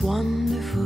wonderful.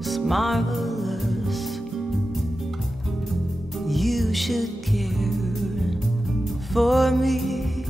It's marvelous. You should care for me.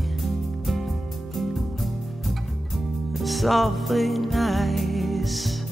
It's awfully nice.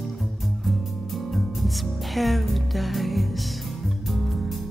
It's paradise.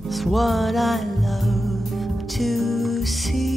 It's what I love to see.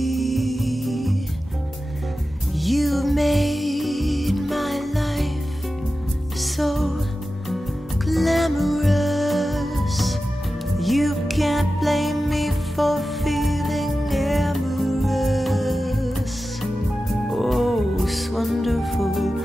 Wonderful,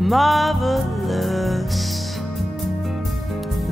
marvelous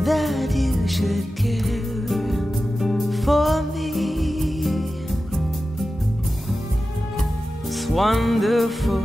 that you should care for me. It's wonderful,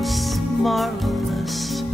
it's marvelous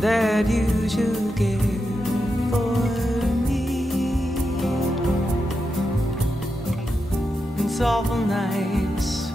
that you should care for me. It's awful nice,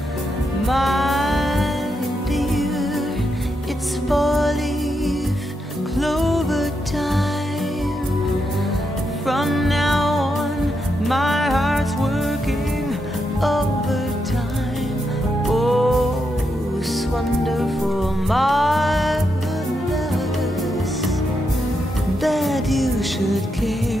should care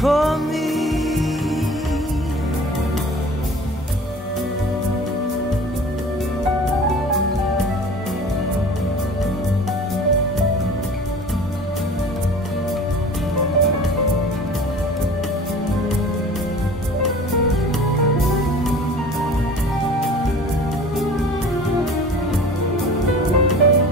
for me.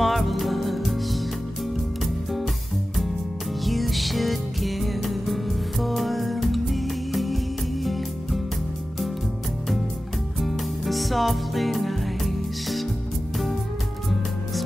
Marvelous. You should care for me. Softly nice, it's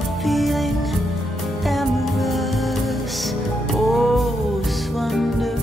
for feeling amorous. Oh, it's wonderful.